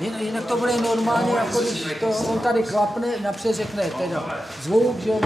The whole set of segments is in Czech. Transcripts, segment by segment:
Jinak, to bude normálně, jako když to on tady klapne, napřed řekne teda zvuk, že jo,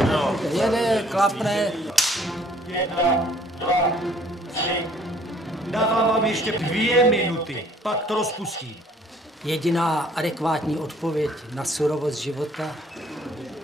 jede, klapne, Dávám vám ještě dvě minuty, pak to rozpustím. Jediná adekvátní odpověď na surovost života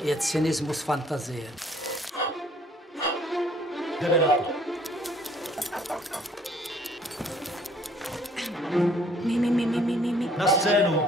je cynismus fantazie. Jdeme na to. Na scénu.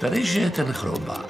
Tady žije ten chrobák.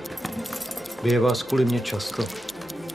Bije vás kvůli mě často.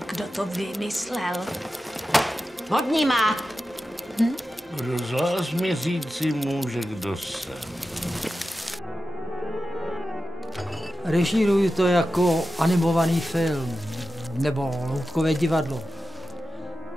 Kdo to vymyslel? Vodní má. Kdo z vás mi říci může, kdo jsem? Režíruju to jako animovaný film nebo loutkové divadlo.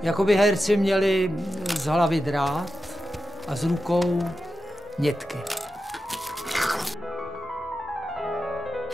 Jakoby herci měli z hlavy drát a z rukou nětky.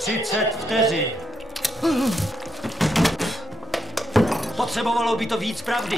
30 vteřin. Potřebovalo by to víc pravdy.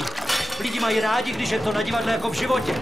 Lidi mají rádi, když je to na divadle jako v životě.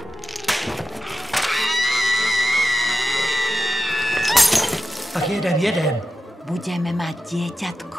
Tak jeden, jeden. Budeme mít děťatko.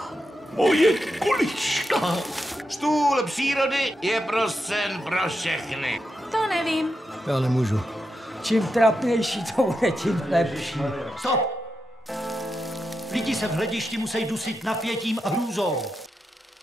Moje kulička. Stůl přírody je pro scén pro všechny. To nevím. Já nemůžu. Čím trapnější to bude, tím lepší. Stop! Lidi se v hledišti musí dusit napětím a hrůzou.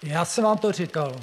Já jsem vám to říkal.